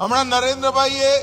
હમણાં નરેન્દ્રભાઈએ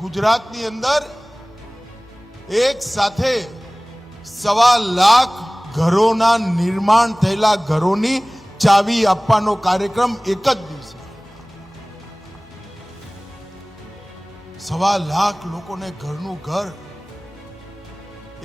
ગુજરાતની અંદર એક સાથે સવા લાખ ઘરોના નિર્માણ થયેલા ઘરોની ચાવી આપવાનો કાર્યક્રમ એક જ દિવસે. સવા લાખ લોકોને ઘરનું ઘર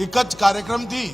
એક જ કાર્યક્રમથી.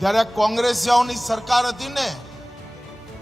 જ્યારે આ કોંગ્રેસીઓની સરકાર હતી ને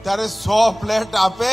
ત્યારે સો ફ્લેટ આપે,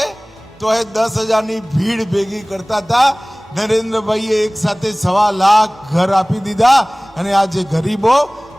તો એ દસ હજારની ભીડ ભેગી કરતા હતા. નરેન્દ્રભાઈએ એક સાથે સવા લાખ ઘર આપી દીધા અને આજે ગરીબો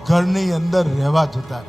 ઘરની અંદર રહેવા જતા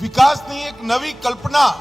વિકાસની એક નવી કલ્પના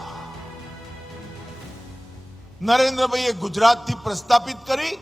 નરેન્દ્રભાઈએ ગુજરાતથી પ્રસ્થાપિત કરી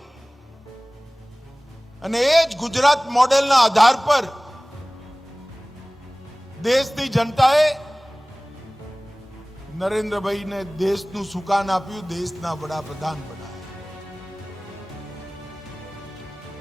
અને એ જ ગુજરાત મોડેલના આધાર પર દેશની જનતાએ નરેન્દ્રભાઈને દેશનું સુકાન આપ્યું, દેશના વડાપ્રધાન બનાવ્યા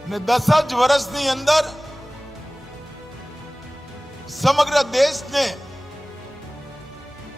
અને દસ જ વર્ષની અંદર સમગ્ર દેશને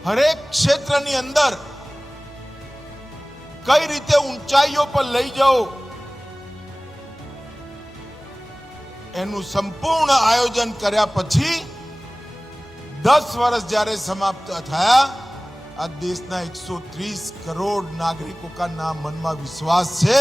હરેક ક્ષેત્રની અંદર કઈ રીતે ઊંચાઈઓ પર લઈ જાઓ, એનું સંપૂર્ણ આયોજન કર્યા પછી દસ વર્ષ જ્યારે સમાપ્ત થયા, આ દેશના એકસો ત્રીસ કરોડ નાગરિકો ના મનમાં વિશ્વાસ છે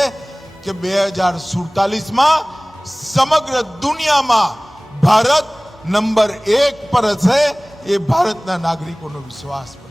કે બે હજાર સુડતાલીસમાં સમગ્ર દુનિયામાં ભારત નંબર એક પર હશે, એ ભારતના નાગરિકોનો વિશ્વાસ છે